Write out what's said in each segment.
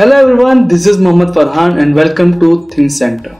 Hello everyone this is Mohammad Farhan and welcome to think centre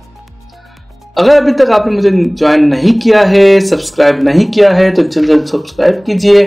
अगर अभी तक आपने मुझे ज्वाइन नहीं किया है सब्सक्राइब नहीं किया है तो जल्द जल्द सब्सक्राइब कीजिए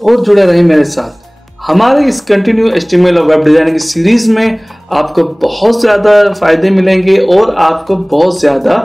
और जुड़े रहिए मेरे साथ। हमारे इस कंटिन्यू एच और वेब डिज़ाइनिंग सीरीज़ में आपको बहुत ज़्यादा फ़ायदे मिलेंगे और आपको बहुत ज़्यादा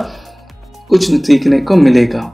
कुछ सीखने को मिलेगा।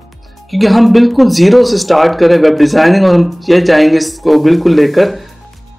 क्योंकि हम बिल्कुल ज़ीरो से स्टार्ट करें वेब डिज़ाइनिंग और हम ये चाहेंगे इसको बिल्कुल लेकर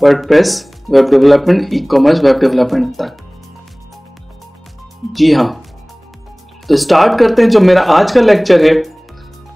WordPress web development e commerce web development तक। जी हाँ। तो स्टार्ट करते हैं जो मेरा आज का लेक्चर है,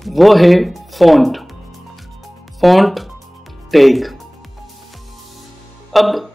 वो है फॉन्ट फॉन्ट टैग अब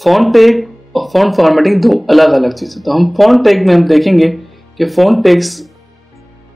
फॉन्ट टैग और फॉन्ट फॉर्मेटिंग दो अलग अलग चीज़। है तो हम फॉन्ट टैग में हम देखेंगे कि फॉन्ट टैग्स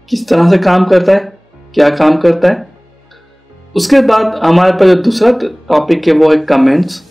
किस तरह से काम करता है, क्या काम करता है। उसके बाद हमारे पास जो दूसरा टॉपिक है, वो है कमेंट्स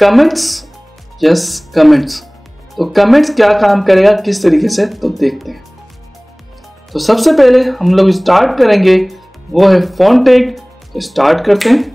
कमेंट्स यस कमेंट्स तो कमेंट्स क्या काम करेगा, किस तरीके से? तो देखते हैं। तो सबसे पहले हम लोग स्टार्ट करेंगे, वो है फ़ोन टेक तो स्टार्ट करते हैं।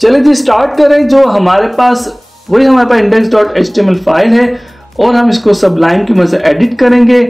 चलिए जी स्टार्ट करें, जो हमारे पास, वही हमारे पास इंडेक्स डॉट एच फ़ाइल है, और हम इसको सब लाइन की मदद से एडिट करेंगे।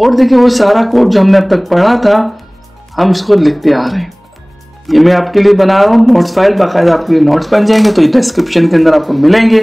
और देखिए, वो सारा कोड जो हमने अब तक पढ़ा था, हम इसको लिखते आ रहे हैं। ये मैं आपके लिए बना रहा हूँ। नोट्स फ़ाइल बाकायदा आपके लिए नोट्स बन जाएँगे तो ये डिस्क्रिप्शन के अंदर आपको मिलेंगे।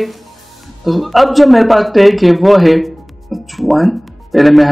तो अब जो मेरे पास टेक है, वो है वन पहले मैं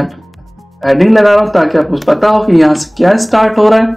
हेडिंग लगा रहा हूँ ताकि आपको पता हो कि यहाँ से क्या स्टार्ट हो रहा है।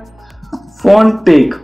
फ़ोन टेक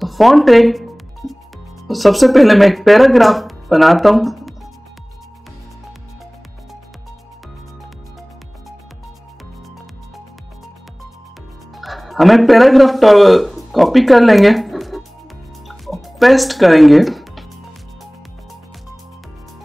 तो फ़ोन टेक तो सबसे पहले मैं एक पैराग्राफ बनाता हूँ। हमें पैराग्राफ कॉपी कर लेंगे पेस्ट करेंगे।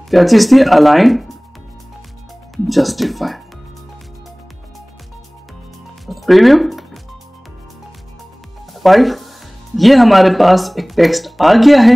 क्या चीज़ थी? अलाइन जस्टिफाई प्रीव्यू फाइव ये हमारे पास एक टेक्स्ट आ गया है।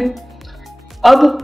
अब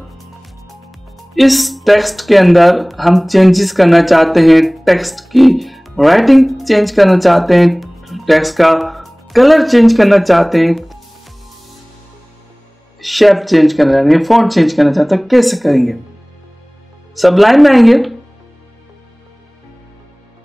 इस टेक्स्ट के अंदर हम चेंजेस करना चाहते हैं। टेक्स्ट की राइटिंग चेंज करना चाहते हैं। टेक्स्ट का कलर चेंज करना चाहते हैं शेप चेंज करना चाहते हैं फॉन्ट चेंज करना चाहते हैं कैसे करेंगे? सब लाइन में आएँगे।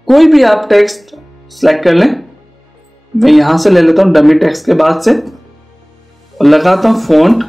कोई भी आप टेक्स्ट सेलेक्ट कर लें। मैं यहाँ से ले लेता हूँ डमी टेक्स्ट के बाद से। और लगाता हूँ फॉन्ट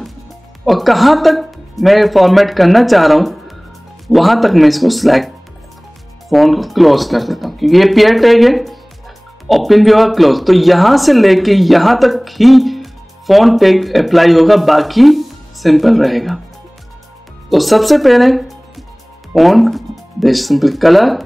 और कहाँ तक मैं फॉर्मेट करना चाह रहा हूँ, वहाँ तक मैं इसको सिलेक्ट फॉन्ट को क्लोज कर देता हूँ। क्योंकि ये पेयर टैग है। ओपन भी होगा क्लोज तो यहाँ से लेके यहाँ तक ही फ़ोन टेक अप्लाई होगा, बाकी सिंपल रहेगा. तो सबसे पहले फ़ोन देश सिंपल कलर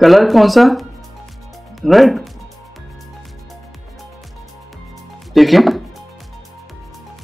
कलर कौन सा? राइट देखिए,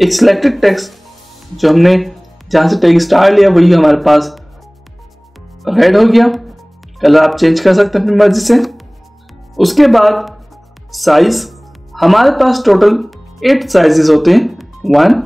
एक सिलेक्टेड टेक्स्ट जो हमने जहाँ से टेक स्टार लिया, वही हमारे पास रेड हो गया. कलर आप चेंज कर सकते हैं अपनी मर्ज़ी से. उसके बाद साइज़ हमारे पास टोटल एट साइजेस होते हैं। One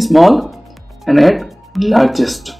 small and eight largest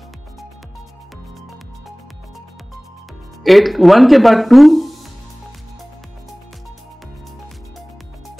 eight one के बाद two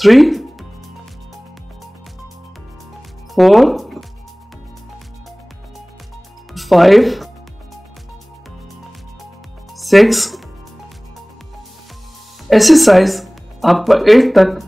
three four five six ऐसे साइज़ आपका एट तक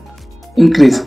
इंक्रीज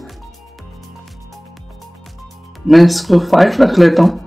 मैं इसको फाइव रख लेता हूँ।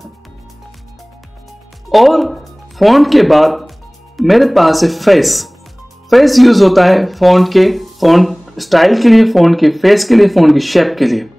और फॉन्ट के बाद मेरे पास है फेस फेस यूज़ होता है फॉन्ट के फॉन्ट स्टाइल के लिए फॉन्ट के फेस के लिए फॉन्ट की शेप के लिए.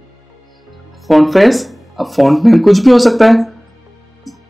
फॉन्ट फेस अब फॉन्ट में कुछ भी हो सकता है।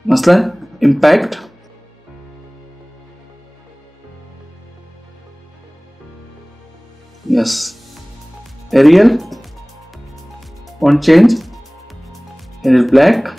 मसलन impact yes Arial on change and is black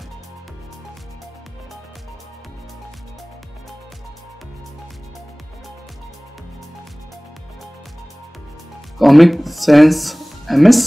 comic sans ms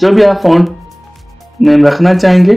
जो भी आप फॉन्ट नेम रखना चाहेंगे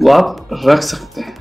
वो आप रख सकते हैं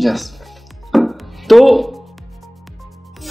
यस तो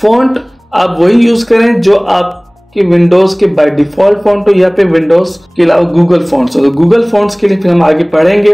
फॉन्ट आप वही यूज़ करें जो आपके विंडोज़ के बाय डिफ़ॉल्ट फॉन्ट हो या फिर विंडोज़ के अलावा गूगल फॉन्ट्स हो। तो गूगल फॉन्ट्स के लिए फिर हम आगे पढ़ेंगे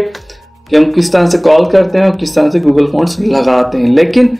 कि हम किस तरह से कॉल करते हैं और किस तरह से गूगल फॉन्ट्स लगाते हैं। लेकिन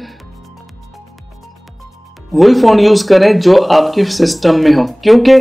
वही फ़ोन यूज़ करें जो आपके सिस्टम में हो। क्योंकि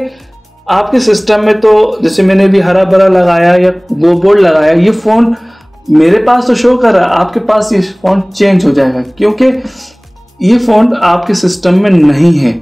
आपके सिस्टम में तो जैसे मैंने भी हरा भरा लगाया या बोर्ड लगाया, ये फ़ोन मेरे पास तो शो कर रहा है, आपके पास ये फ़ोन चेंज हो जाएगा, क्योंकि ये फ़ोन आपके सिस्टम में नहीं है।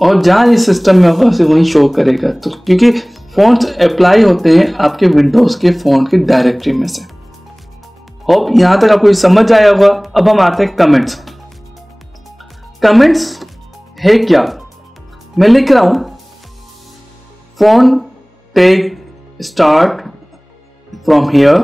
और जहाँ ये सिस्टम में होगा, उसे वही शो करेगा। तो क्योंकि फ़ोन अप्लाई होते हैं आपके विंडोज़ के फ़ोन की डायरेक्टरी में से। होप यहाँ तक आपको समझ आया होगा, अब हम आते हैं कमेंट्स कमेंट्स है क्या? मैं लिख रहा हूँ font tag start from here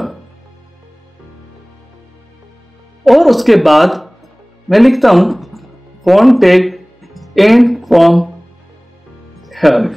और उसके बाद मैं लिखता हूँ font tag end from here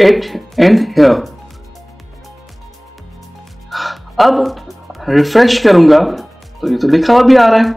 at end here अब रिफ्रेश करूँगा तो ये तो लिखा हुआ भी आ रहा है।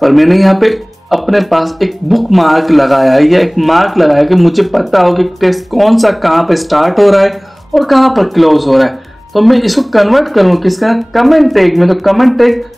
पर मैंने यहाँ पे अपने पास एक बुक मार्क लगाया है। या एक मार्क लगाया कि मुझे पता हो कि टेस्ट कौन सा कहाँ पे स्टार्ट हो रहा है और कहाँ पर क्लोज हो रहा है। तो मैं इसको कन्वर्ट करूँ किसका? कमेंट टेक में तो comment tag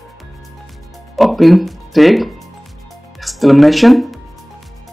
open tag exclamation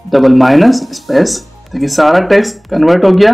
double minus space देखिए सारा टेक्स्ट कन्वर्ट हो गया।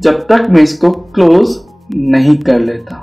जब तक मैं इसको क्लोज नहीं कर लेता।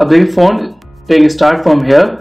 अब देखिए font tag start from here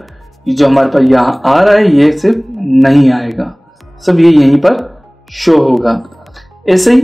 जो हमारे पास यहाँ आ रहा है, ये सिर्फ़ नहीं आएगा। सब ये यहीं पर शो होगा। ऐसे ही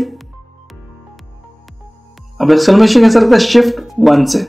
अब एक्सक्लेमेशन कैसा लगता है शिफ्ट वन से।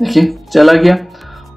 देखिए, चला गया।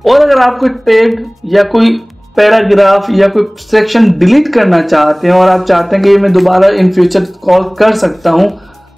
और अगर आप कोई टैग या कोई पैराग्राफ या कोई सेक्शन डिलीट करना चाहते हैं और आप चाहते हैं कि मैं दोबारा इन फ्यूचर कॉल कर सकता हूँ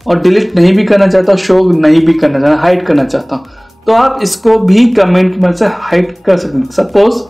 और डिलीट नहीं भी करना चाहता शो नहीं भी करना चाहता हाइड करना चाहता हूँ तो आप इसको भी कमेंट मदद से हाइड कर सकते हैं। सपोज़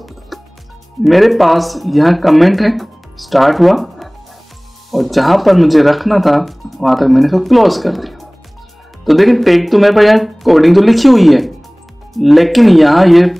मेरे पास यहाँ कमेंट है। स्टार्ट हुआ और जहाँ पर मुझे रखना था, वहाँ तक मैंने इसको क्लोज कर दिया। तो देखिए टेक तो मेरे पास यहाँ कोडिंग तो लिखी हुई है, लेकिन यहाँ ये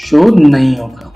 शो नहीं होगा।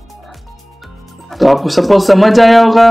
तो आपको सपोज़ समझ आया होगा?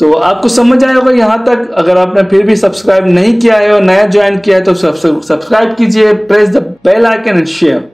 तो आपको समझ आया होगा यहाँ तक, अगर आपने फिर भी सब्सक्राइब नहीं किया है और नया ज्वाइन किया है तो सब्सक्राइब कीजिए press the bell icon and share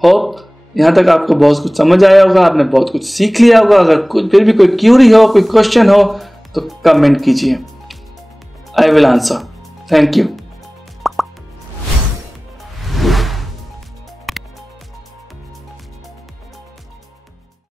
hope यहाँ तक आपको बहुत कुछ समझ आया होगा, आपने बहुत कुछ सीख लिया होगा। अगर कुछ फिर भी कोई क्यूरी हो, कोई क्वेश्चन हो तो कमेंट कीजिए। I will answer thank you